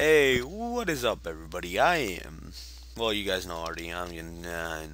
Hey, what is up, everybody? I am. Well, you guys know already. I'm in. In uh,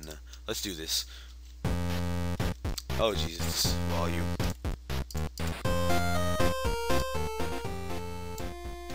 let's do this. Oh Jesus, volume.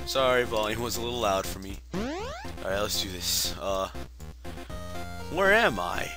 Sorry, volume was a little loud for me. Alright, let's do this. Uh, where am I?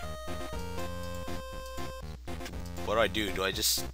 What do I do? Do I just...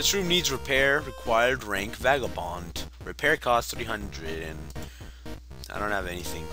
This room needs repair, required rank, vagabond. Repair cost 300 and I don't have anything.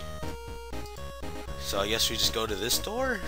So I guess we just go to this door?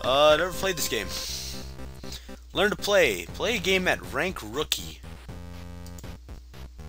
Uh, never played this game. Learn to play. Play a game at rank rookie.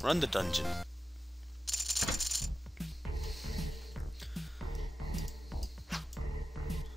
Run the dungeon.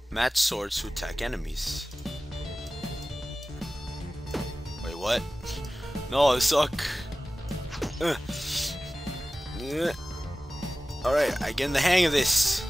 Match swords to attack enemies. What? No, I suck. Uh. Uh. Alright, I get in the hang of this.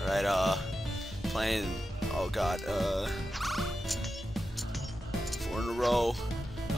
Alright, uh, playing, oh god, uh, four in a row.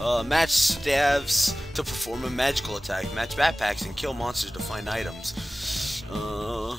Uh, match staves to perform a magical attack. Match backpacks and kill monsters to find items. Uh,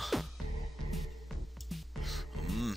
mm.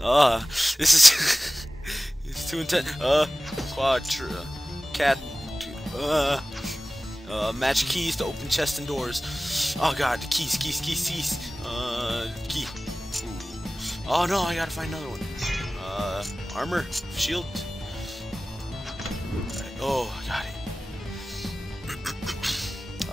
Uh, this is, it's too intense. Uh, quadra, cat, uh, uh, match keys to open chests and doors. Oh god, the keys, keys, keys, keys. Uh, key. Ooh. Oh no, I gotta find another one. Uh, armor, shield. Oh, I got it.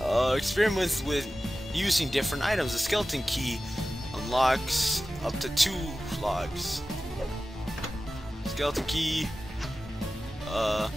uh, experiments with using different items. The skeleton key unlocks up to two logs. Skeleton key. Uh,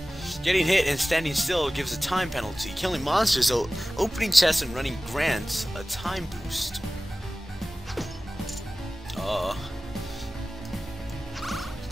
getting hit and standing still gives a time penalty. Killing monsters, opening chests and running grants a time boost. Uh,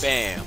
bam.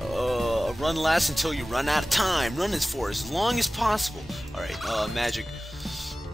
Uh, run lasts until you run out of time. Run is for as long as possible. Alright, uh, magic.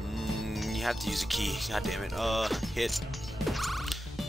Mm, you have to use a key. God damn it. Uh, hit.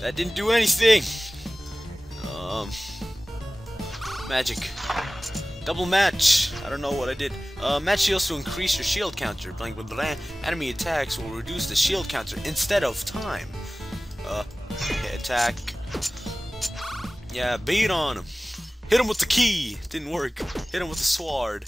That didn't do anything. Um, magic. Double match. I don't know what I did. Uh, match shields to increase your shield counter. Blank with blank. Enemy attacks will reduce the shield counter instead of time. Uh, attack. Yeah, beat on him. Hit him with the key. Didn't work. Hit him with the sword.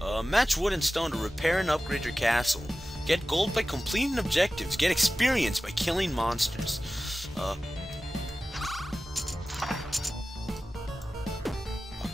Uh, match wood and stone to repair and upgrade your castle. Get gold by completing objectives. Get experience by killing monsters. Uh,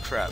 crap.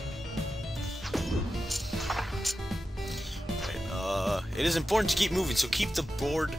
Right, uh, it is important to keep moving, so keep the board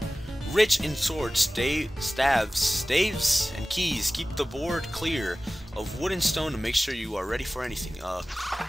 rich in swords, stave, staves, staves, and keys. Keep the board clear of wood and stone to make sure you are ready for anything. Uh,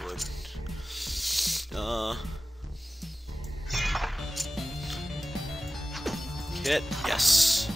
wood. Uh. Hit. Yes.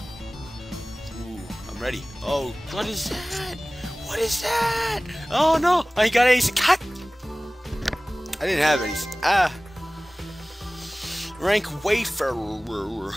Ooh, I'm ready. Oh, what is that? What is that? Oh no! I got ace. Cut! I didn't have any. Ah. Rank Wayfarer.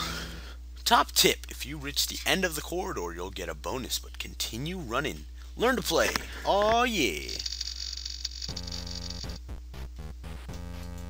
Top tip, if you reach the end of the corridor, you'll get a bonus, but continue running. Learn to play. Oh yeah.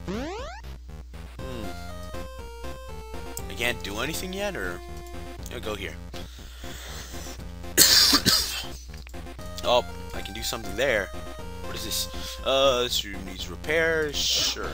Hmm. I can't do anything yet, or... I'll go here. Oh, I can do something there. What is this? Uh, this room needs repair. Sure.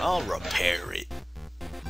I'll repair it.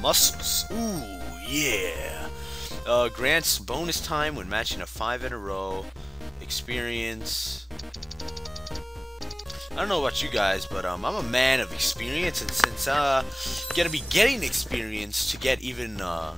Muscles. Ooh, yeah. Uh, grants bonus time when matching a five in a row. Experience. I don't know about you guys, but um, I'm a man of experience, and since uh, gonna be getting experience to get even uh,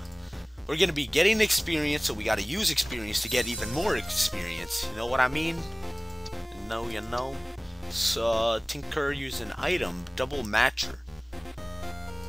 we're gonna be getting experience, so we gotta use experience to get even more experience. You know what I mean? No, you know. So, uh, Tinker use an item, double matcher.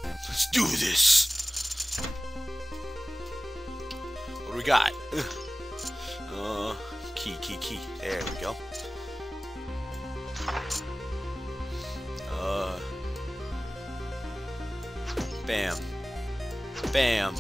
Let's do this. What do we got? Uh, key, key, key. There we go. Uh, bam, bam.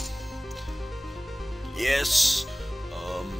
Yes. Um,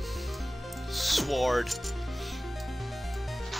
sword.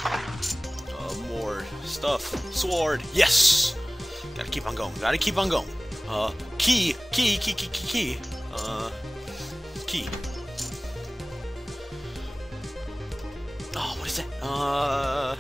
Uh, more stuff. Sword. Yes. Gotta keep on going. Gotta keep on going. Uh, key, key, key, key, key, key. Uh, key. Oh, what is that? Uh,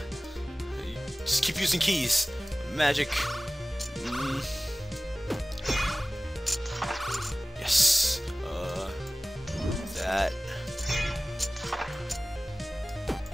just keep using keys. Magic. Mm. That.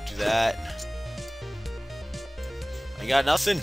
Do that. I got nothing.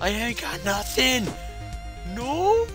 I ain't got nothing. No.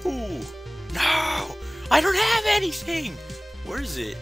No. I don't have anything. Where is it?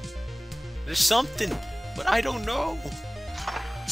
There's something, but I don't know.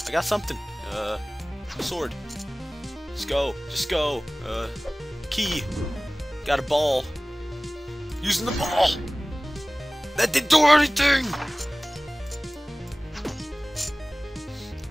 I got something. Uh, sword. Let's go. Just go. Uh, key. Got a ball. Using the ball. That didn't do anything.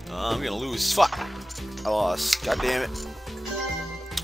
Uh, I'm gonna lose. Fuck. I lost. God damn it.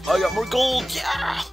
I got more gold. Yeah.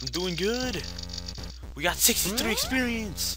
I'm doing good. We got 63 experience.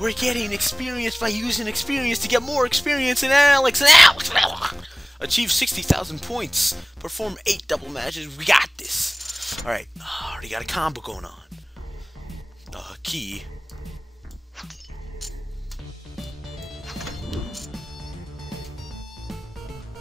We're getting experience by using experience to get more experience in Alex and Alex. Achieve 60,000 points. Perform 8 double matches. We got this. Alright, already got a combo going on. Key.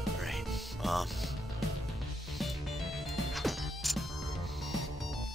Alright, um.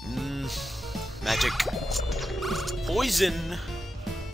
Mm, magic. Poison.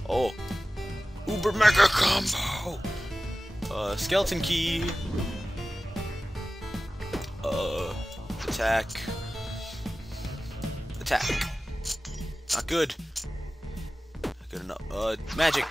Oh. Uber Mega Combo! Uh, Skeleton Key. Uh, attack. Attack. Not good. Good enough. Uh, magic.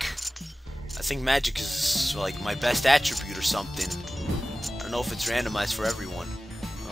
I think magic is like my best attribute or something. I don't know if it's randomized for everyone.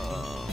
Um,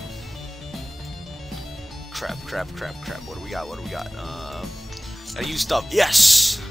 crap, crap, crap, crap. What do we got? What do we got? Um, gotta use stuff. Yes!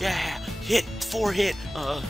Yeah, hit, four hit, uh,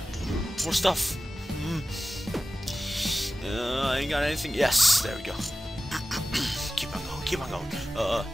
more stuff. Mm. Uh, I ain't got anything. Yes, there we go. keep on going, keep on going. Uh,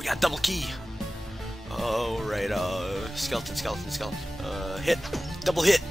we got double key. Alright, uh, skeleton, skeleton, skeleton. Uh, hit, double hit.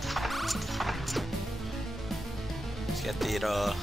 Let's get the, uh,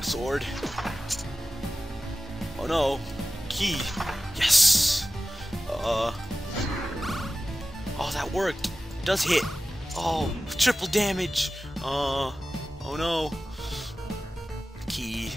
sword. Oh no, key. Yes. Uh. Oh, that worked. It does hit. Oh, triple damage. Uh. Oh no. Key.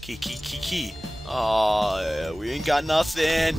Key, key, key, key. Oh, we ain't got nothing.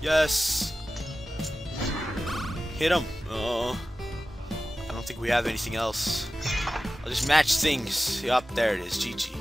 Yes. Hit him. Uh. I don't think we have anything else. I'll just match things. Yup, there it is. GG.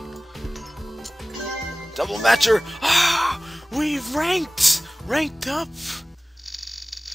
Double matcher. Ah, we've ranked. Ranked up!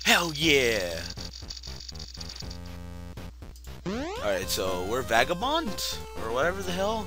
Hell yeah! Alright, so we're Vagabond? Or whatever the hell?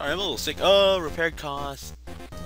Sorry, I'm a little sick. Oh, repair cost.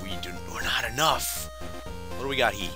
We do we're not enough. What do we got here?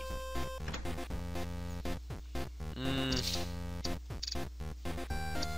Hmm.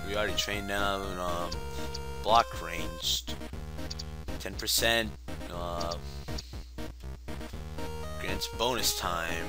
We already trained down um, block ranged. 10%. Uh, it's bonus time.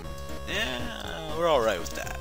Yeah, we're alright with that.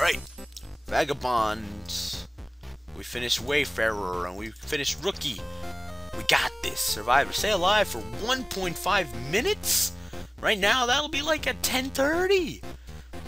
Alright, Vagabond. We finished Wayfarer, and we finished Rookie. We got this. Survivor. Stay alive for 1.5 minutes? Right now, that'll be like at 10.30.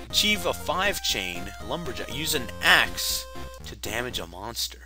Achieve a 5 chain. Lumberjack. Use an axe to damage a monster.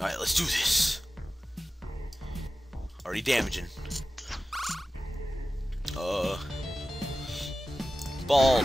Alright, let's do this. Already damaging. Uh, ball.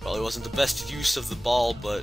Probably wasn't the best use of the ball, but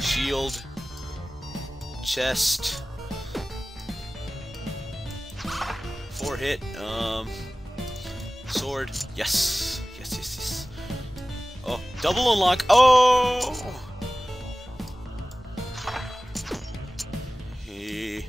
shield, chest, four hit, um, sword. Yes, yes, yes, yes. Oh, double unlock. Oh. Hey.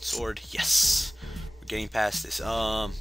Sword. Yes We're getting past this. Um,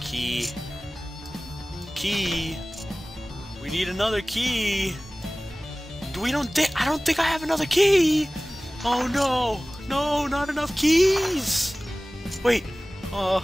key. Key. We need another key. We don't think? I don't think I have another key. Oh no, no, not enough keys. Wait. Uh.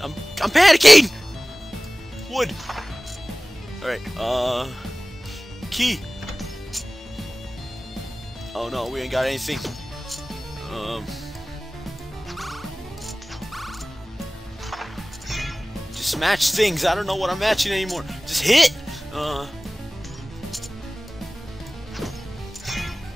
I'm I'm panicking. Wood. All right. Uh. Key. Oh no, we ain't got anything. Um. Just match things. I don't know what I'm matching anymore. Just hit. Uh.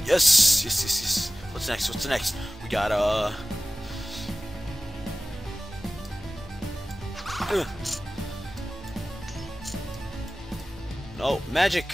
Yes, yes, yes, yes. What's next? What's next? We got uh. uh. No, magic.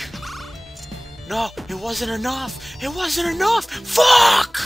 No, it wasn't enough. It wasn't enough. Fuck!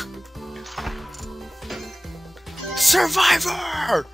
Survivor!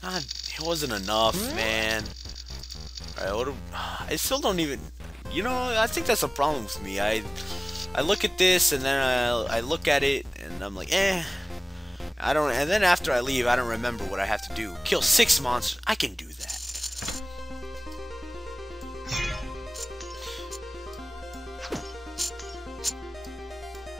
God, it wasn't enough, man. Alright, what do, I still don't even... You know, I think that's a problem with me. I I look at this, and then I, I look at it, and I'm like, eh. I don't... And then after I leave, I don't remember what I have to do. Kill six monsters. I can do that.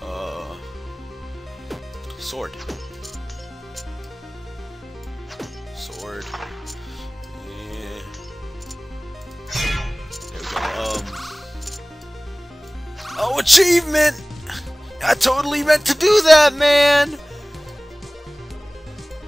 Uh, sword. Sword. Achievement! I totally meant to do that, man!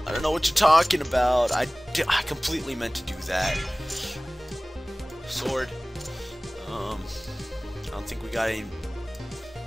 I don't know what you're talking about. I, I completely meant to do that. Sword. Um, I don't think we got any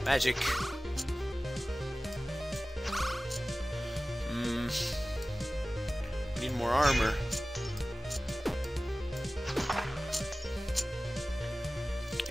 magic. Need more armor.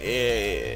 Yeah.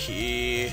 Key.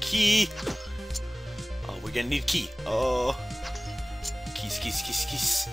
Key. Oh, we're gonna need key. Oh. Keys, keys, keys, keys.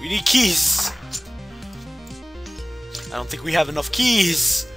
We need keys. I don't think we have enough keys.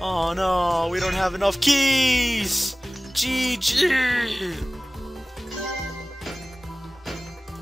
Oh no, we don't have enough keys! GG!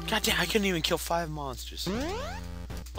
God damn, I couldn't even kill five monsters.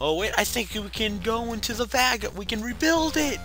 Oh wait, I think we can go into the bag. We can rebuild it!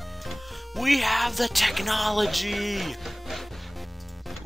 We have the technology!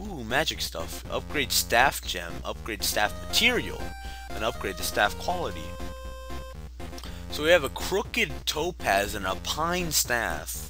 Ooh, magic stuff. Upgrade staff gem, upgrade staff material, and upgrade the staff quality. So we have a crooked topaz and a pine staff.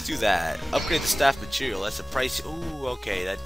Let's do that. Upgrade the staff material. That's a price. Ooh, okay. That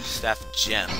staff gem.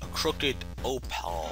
A crooked opal.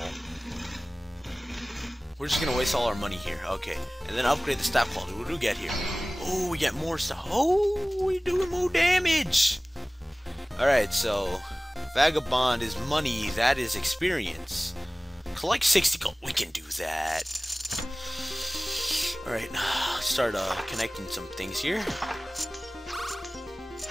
We're just gonna waste all our money here. Okay. And then upgrade the staff quality. What do we get here? Oh, we get more stuff. Oh, we doing more damage. Alright, so Vagabond is money, that is experience. Collect 60 gold, we can do that. Alright, start uh, connecting some things here.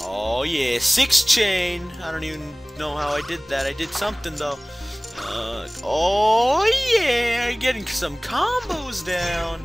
Oh yeah, six chain! I don't even know how I did that, I did something though. Uh, oh yeah, getting some combos down.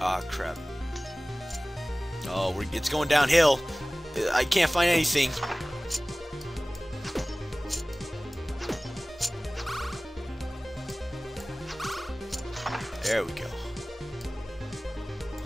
Ah, oh, crap. Oh, it's going downhill. I can't find anything. There we go.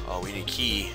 Oh, we need a key.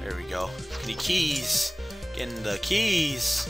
There we go. Need keys. Getting the keys.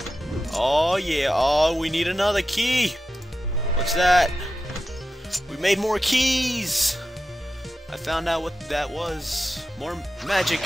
Oh, yeah. Oh, we need another key. What's that? We made more keys. I found out what that was. More magic.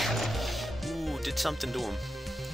Ooh, did something to him.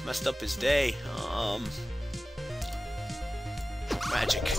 Messed up his day. Um, magic.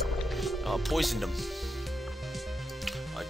Uh, poisoned him.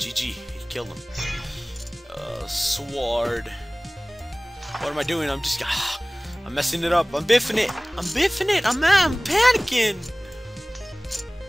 GG. He killed him. Uh, sword. What am I doing? I'm just... Ah, I'm messing it up. I'm biffing it. I'm biffing it. I'm, I'm panicking.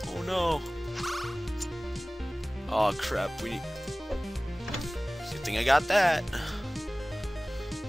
Oh, no. Oh, crap. We need thing I got that.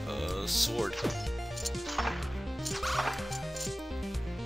Uh, sword.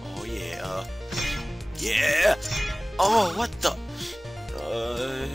Oh yeah. Uh, yeah. Oh, what the? Uh.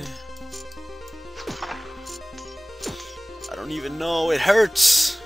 Don't even know. It hurts.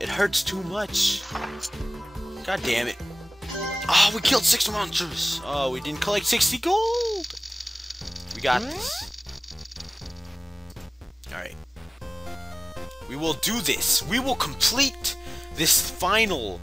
It hurts too much. God damn it. Oh, we killed six monsters. Oh, we didn't collect 60 gold. We got this. Alright. We will do this. We will complete this final.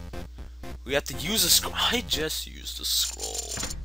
We have to use a scroll. I just used a scroll.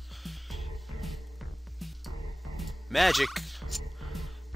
Magic.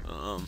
Um.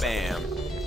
Bam.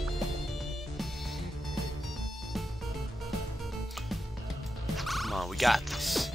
On, we got this.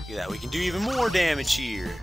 Look at that. We can do even more damage here.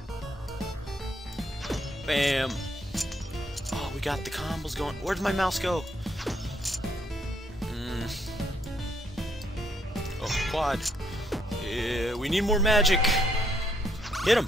Bam. Oh, we got the combos going. Where'd my mouse go? Mm. Oh, quad. Yeah, we need more magic. Hit him.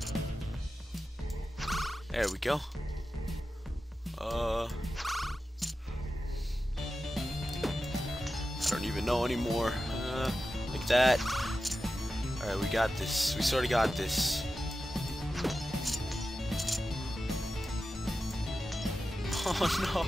There we go. Uh. I don't even know anymore. Uh, like that. Alright, we got this. We sort of got this. Oh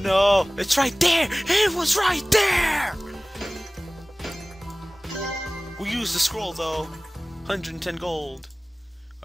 no. No, it's right there! It was right there! We used the scroll though. 110 gold.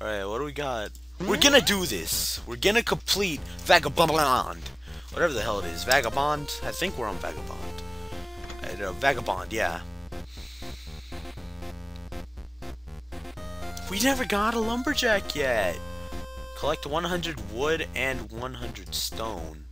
Alright, what do we got? We're gonna do this. We're gonna complete Vagabond. Whatever the hell it is. Vagabond? I think we're on Vagabond. Uh, Vagabond, yeah. We never got a lumberjack yet. Collect 100 wood and 100 stone.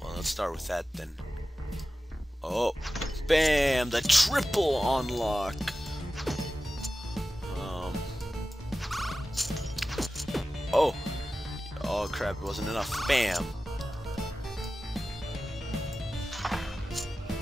Well, let's start with that then. Oh, bam! The triple unlock. Um. Oh. Oh crap! It wasn't enough. Bam.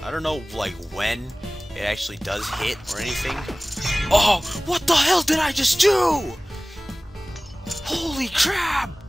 I don't know, like when it actually does hit or anything. Oh, what the hell did I just do? Holy crap!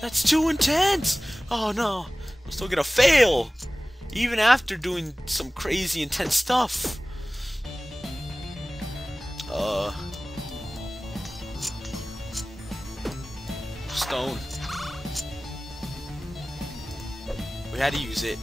That's too intense! Oh no, I'm still gonna fail! Even after doing some crazy intense stuff. Uh... Stone. We had to use it.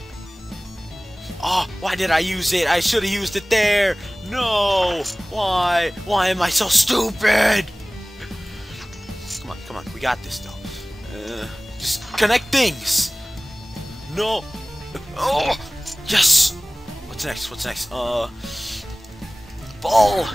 Oh, why did I use it? I should have used it there. No. Why? Why am I so stupid? Come on, come on. We got this, though. Uh, just connect things. No. Oh, yes. What's next? What's next? Uh, ball.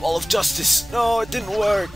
Ball of justice. No, it didn't work.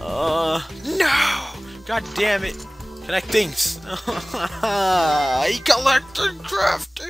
Uh, no. God damn it. Connect things. I collected crafty.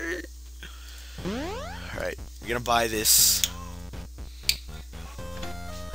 We're gonna buy this.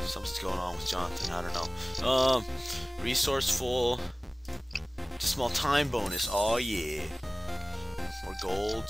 Something's going on with Jonathan, I don't know. Um, resourceful. Small time bonus. Oh yeah. More gold.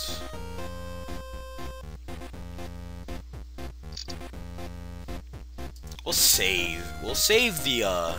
We'll save. We'll save the, uh...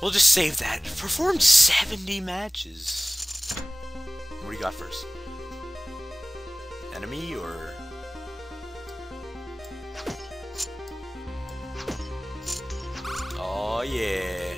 We'll just save that. Performed 70 matches. What do you got first? Enemy or... Oh yeah.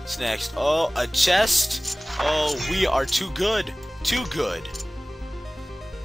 What's next? Oh, a chest? Oh, we are too good. Too good.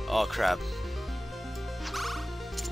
Oh crap.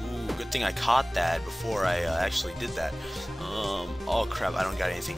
Ooh, good thing I caught that before I uh, actually did that. Um, oh crap, I don't got anything.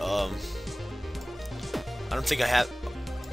Um, I don't think I have...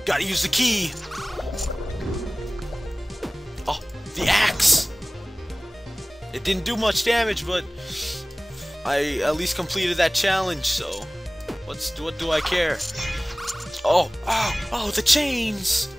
Gotta use the key! The axe! It didn't do much damage, but I at least completed that challenge, so what's what do I care? Oh, oh, oh, the chains!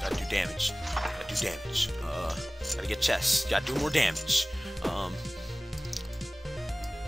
Gotta do damage. Gotta do damage. Uh, gotta get chests. Gotta do more damage. Um,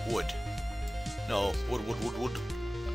wood. No, wood, wood, wood, wood.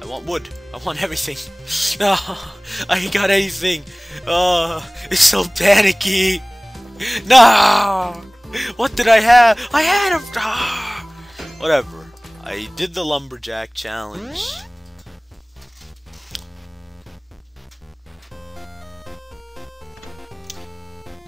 I want wood. I want everything. No, I ain't got anything. Oh, it's so panicky. No! What did I have? I had a... Ah! Whatever. I did the lumberjack challenge.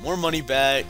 More money back.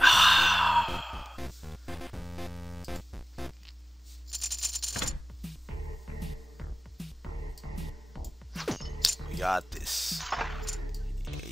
This.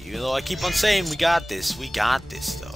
Even though I keep on saying we got this, we got this though.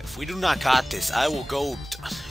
If we do not got this, I will go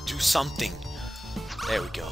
do something. There we go.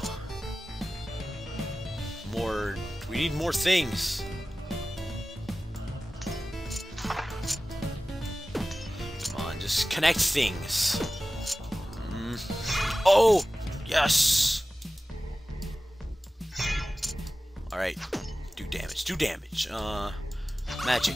More, we need more things. Come on, just connect things. Mm. Oh, yes. Alright, do damage, do damage. Uh, magic.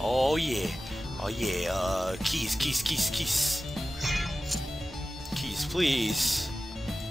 Oh yeah, oh yeah, uh, keys, keys, keys, keys. Keys, please.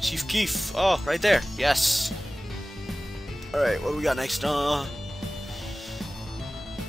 Chief Keef, oh, right there, yes. Alright, what do we got next? Uh,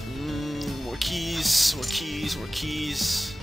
mm, more keys, more keys, more keys.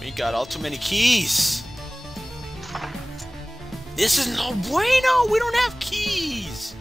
We got all too many keys. This is no bueno! We don't have keys!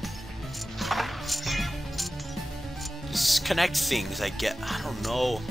Just connect things, I get. I don't know.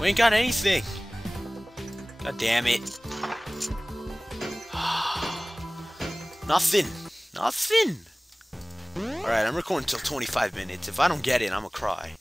We ain't got anything. God damn it. Nothing. Nothing. Alright, I'm recording until 25 minutes. If I don't get it, I'm gonna cry.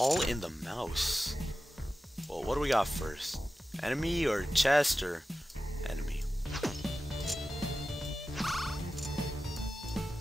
All in the mouse. Well, what do we got first? Enemy or chest or enemy?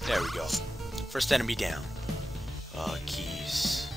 There we go. First enemy down. Uh, keys.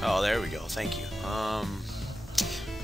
Oh, there we go. Thank you. Um,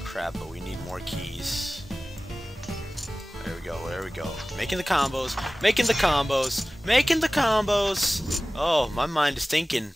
crap, but we need more keys. Go, there we go. Making the combos, making the combos, making the combos! Oh, my mind is thinking.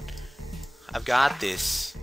I've got this.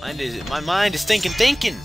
Mind is, my mind is thinking, thinking!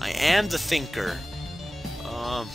I am the thinker. Um.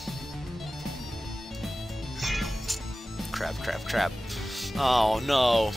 Crap, crap, crap. Oh, no.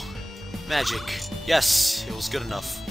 Magic. Yes, it was good enough.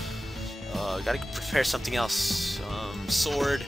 Uh, gotta prepare something else. Um, sword.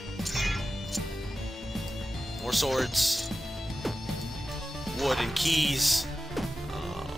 More swords. Wood and keys. Um,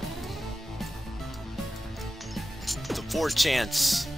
the four chance.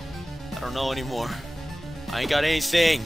I don't know anymore. I ain't got anything.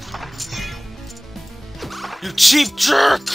You cheap jerk!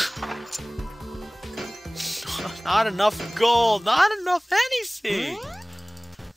not enough gold. Not enough anything.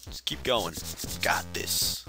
Just keep going. Got this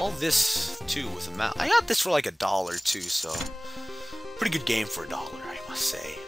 all this too with a mouse. I got this for like a dollar too, so pretty good game for a dollar, I must say.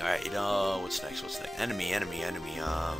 All right, uh, what's next? What's next? Enemy, enemy, enemy. Um.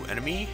Ooh, enemy.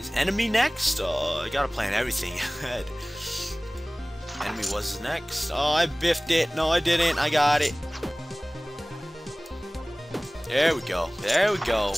Is enemy next? Uh, I gotta plan everything ahead. enemy was next. Oh, I biffed it. No, I didn't. I got it. There we go. There we go.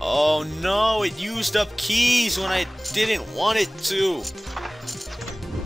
Oh no, it used up keys when I didn't want it to.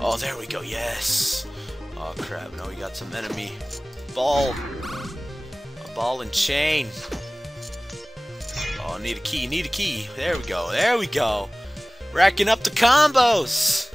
Oh, there we go. Yes. Oh crap. Now we got some enemy. Ball. A ball and chain. Oh, need a key. Need a key. There we go. There we go. Racking up the combos.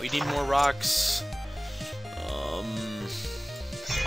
We need more rocks. Um,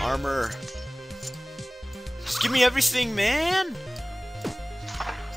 armor. Give me everything, man!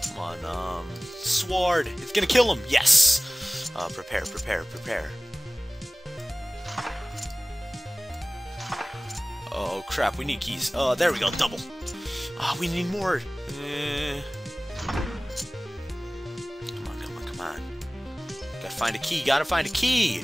Come on, um... Sword! It's gonna kill him! Yes! Uh, prepare, prepare, prepare. Oh, crap, we need keys. Oh, there we go, double! Ah, oh, we need more! Eh. Come on, come on, come on. Gotta find a key, gotta find a key!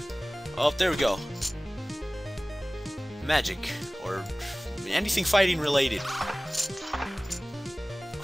Oh, there we go. Magic. Or anything fighting related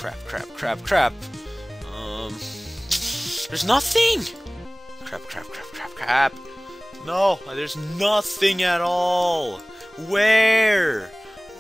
crap, crap, crap, crap. Um, there's nothing! Crap, crap, crap, crap, crap. No, there's nothing at all. Where?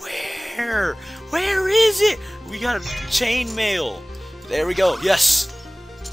Where? Where is it? We got a chainmail. There we go. Yes.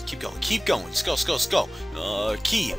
Keep going. Keep going. Let's go. Let's go. Let's go. Uh, key.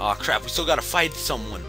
Oh crap. We still gotta fight someone.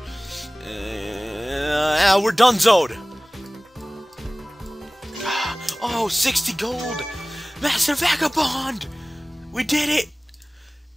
Uh, we're done, Zode. Oh, 60 gold! Master Vagabond! We did it!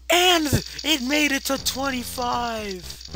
And it made it to 25!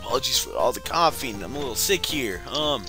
Apologies for all the coughing. I'm a little sick here. Um.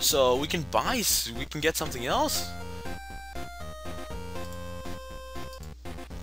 So we can buy. We can get something else.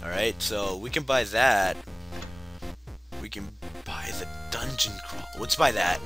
All right. So we can buy that. We can buy the dungeon crawl. Let's buy that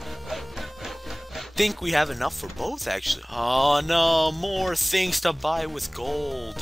think we have enough for both, actually. Oh, no. More things to buy with gold.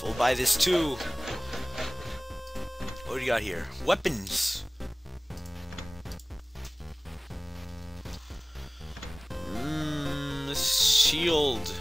We'll buy this, too. What do you got here? Weapons. Mmm, shield.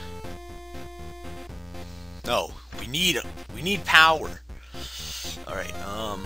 No, we need we need power. All right, um,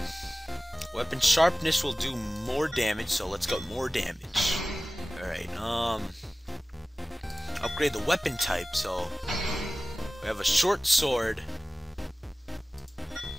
weapon sharpness will do more damage, so let's go more damage. Alright, um... Upgrade the weapon type, so... We have a short sword.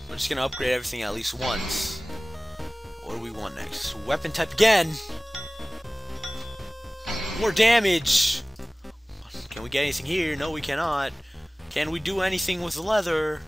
We're just gonna upgrade everything at least once. What do we want next? Weapon type again! More damage! Can we get anything here? No, we cannot. Can we do anything with leather?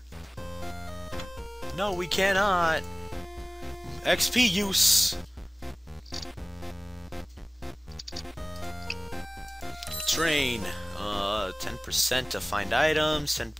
No, we cannot. XP use! Train. Uh, 10% to find items, 10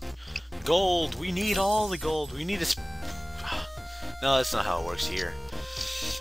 gold. We need all the gold. We need this. no, that's not how it works here.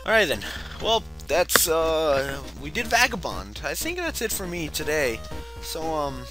Alright then. Well, that's, uh, we did Vagabond. I think that's it for me today. So, um,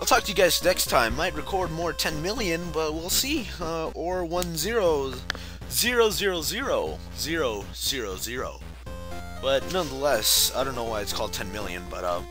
I'll talk to you guys next time. Might record more 10 million, but we'll see. Uh, or 1 0 0 0 0 0 0 0. But nonetheless, I don't know why it's called 10 million, but um,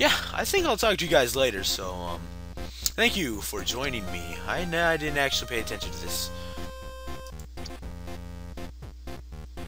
yeah, I think I'll talk to you guys later. So um, thank you for joining me. I I didn't actually pay attention to this.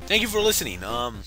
Thank you for listening. Um,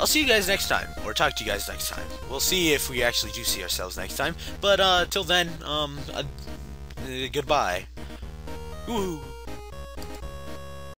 I'll see you guys next time, or talk to you guys next time. We'll see if we actually do see ourselves next time. But uh, till then, um, uh, uh, goodbye. Woo.